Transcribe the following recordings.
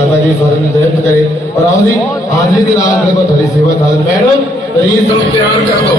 ਧੰਨਵਾਦ ਦਾਦਾ ਜੀ ਸਰਨ ਨਿਰਦੇਸ਼ ਕਰੇ। ਪਰ ਆਓ ਜੀ ਹਾਜ਼ਰੀ ਦੇ ਨਾਲ ਮੇਰੇ ਕੋਲ ਤੁਹਾਡੀ ਸੇਵਾ ਨਾਲ ਮੈਡਮ ਪ੍ਰੀਤ ਨੂੰ ਤਿਆਰ ਕਰ ਦੋ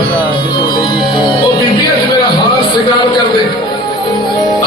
ਉਹ ਬੀਬੀ ਅੱਜ ਮੇਰਾ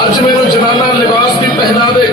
ਅੱਜ ਮੈਨੂੰ ਜਨਾਨਾ ਲਿਬਾਸ ਵੀ ਪਹਿਨਾ ਦੇ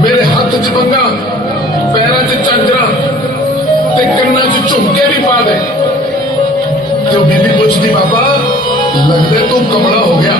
ਮੇਰੇ ਹੱਥ 'ਚ ਬੰਗਾ ਪੈਰਾਂ 'ਚ ਚਾਂਦਰਾ ਤੇ ਕੰਨਾਂ 'ਚ ਝੁਮਕੇ ਵੀ ਪਾ ਦੇ। ਤੇ ਉਹ ਬੀਬੀ ਪੁੱਛਦੀ, ਬਾਬਾ, ਲੱਗਦਾ ਤੂੰ ਕਮਲਾ ਹੋ ਗਿਆ।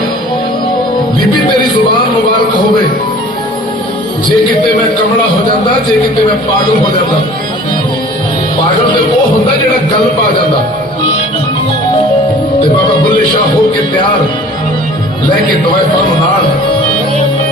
ਬੀਬੀ, ਤੇਰੀ ਜ਼ੁਬਾਨ ਮੁਬਾਰਕ ਹੋਵੇ। ਜੇ ਕਿਤੇ ਮੈਂ ਕਮਲਾ ਹੋ ਜਾਂਦਾ, ਜੇ ਕਿਤੇ ਮੈਂ ਪਾਗਲ ਹੋ ਜਾਂਦਾ। ਪਾਗਲ ਤੇ ਉਹ ਹੁੰਦਾ ਜਿਹੜਾ ਗੱਲ ਪਾ ਜਾਂਦਾ। ਤੇ ਬਾਬਾ ਬੁੱਲੇ ਸ਼ਾਹ ਹੋ ਕੇ ਤਿਆਰ, ਲੈ ਕੇ ਦਵਾਈਆਂ ਨੂੰ ਨਾਲ,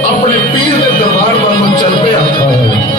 ਆਪਣੇ ਪੀਰ ਦੇ ਦਰਬਾਰ ਵੱਲ ਨੂੰ ਚੱਲ ਪਿਆ।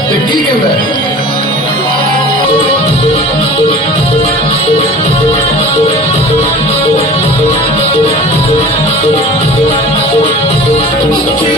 ਤੇ ਕੀ ਕਹਿੰਦਾ ਹੈ?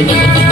ਤਾੜੀਆਂ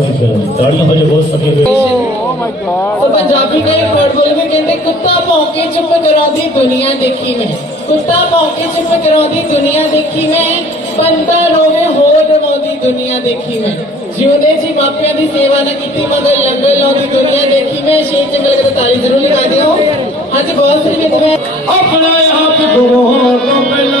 ਆਪਣੇ ਹੱਥ ਗੁਰੂ ਤੋਂ ਪਹਿਲਾਂ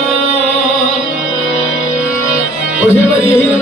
ਉਸੇ ਵਾਰੀ ਇਹੀ ਨਾ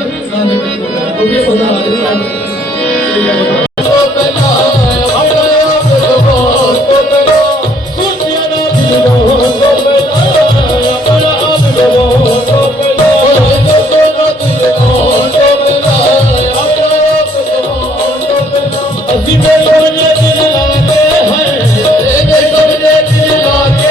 ਉਹ ਵੀ ਪਤਾ ਲੱਗ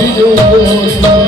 me deu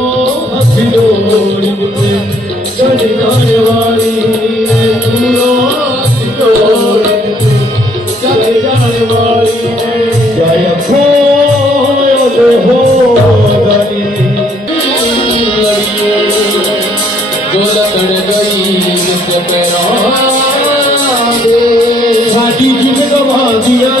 ਸਾਡੀ ਜਿਵੇਂ ਕਮਾ ਦੀਆਂ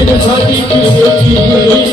ਫਿਰ ਸਾਡੀ ਕੀ ਦੇਖੀ ਗਈ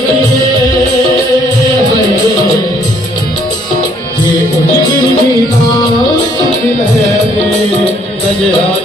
ਜੇ ਉਹ ਜਿਗਰ ਵੀ ਨਾ ਮਿਲ ਹੈ ਨਜ਼ਰਾਂ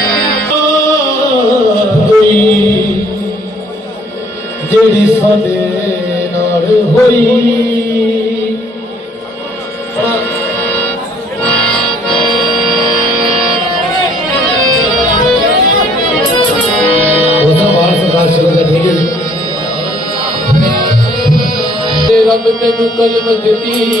ਕੋਲ ਮਜਦੀ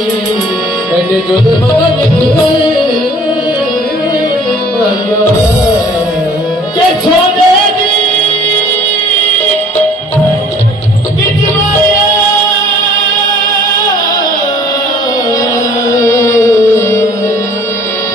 ਐਡੇ ਜੋ ਦੇ ਮਦਦ ਕਰੇ ਭਾਇਆ ਕੇ ਛੋੜੇ ਦੀ ਕਿਤ ਮਾਰਿਆ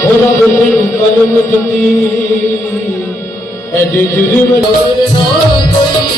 ਉਹ ਰੱਬ ਕੋਲ ਕੋਲ ਮਜਦੀ ਐਡੇ ਜੁਰਮ ਨਾ ਕੋਈ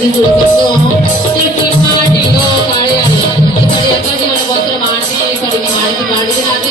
ਵੀ ਕੋਈ ਪੁੱਛੋ ਤੇ ਕੀ ਮਾਂ ਢਿੰਗੋ ਕਾਲੇ ਵਾਲੀ ਸਾਡੇ ਅੱਗਾ ਜੀ ਵਾਲੇ ਬਹੁਤ ਰਮਾਨ ਦੀ ਕੜੀ ਮਾਣ ਦੀ ਬਾੜੀ ਦੇ ਨਾਲ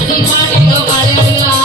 ਦੀ ਮਾਂ ਢਿੰਗੋ ਕਾਲੇ ਵਾਲੀ ਆ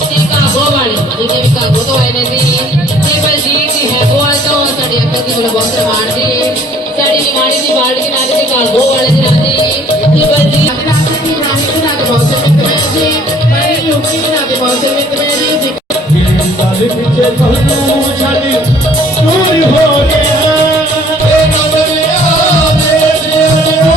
ਤੇ ਕਾਗੋ ਵਾਲੀ ਜਿਹਦੇ ਵੀ ਕਾਗੋ ਤੋਂ ਆਏ ਨੇ ਦੀ ਤੇ ਬਲਜੀਤ ਦੀ ਹੈ ਉਹ ਆਏ ਤੋਂ ਸਾਡੇ ਅੱਗਾ ਜੀ ਵਾਲੇ ਬਹੁਤ ਰਮਾਨ ਦੀ ਸਾਡੀ ਨਿਮਾਣੀ ਦੀ ਬਾੜੀ ਦੇ ਨਾਲ ਦੀ ਕਾਗੋ ਵਾਲੇ ਦੇ ਨਾਲ ਦੀ ਤੇ ਬਲਜੀਤ ਆਪਣਾ ਆਪਣੀ ਰਾਣੀ ਦੇ ਨਾਲ ਬਹੁਤ ਮਿੱਤਰ ਜੀ ਮੈਂ ਲੋਕੀ ਨਾਲ ਬਹੁਤ ਮਿੱਤਰ ਜੀ ਜਿਹੜੇ ਸਾਡੇ ਪਿੱਛੇ ਤੁਹਾਨੂੰ ਛੱਡੀ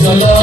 the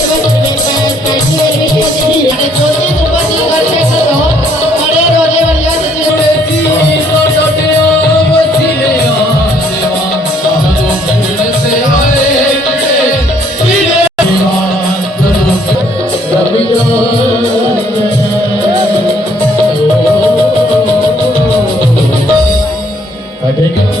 I think.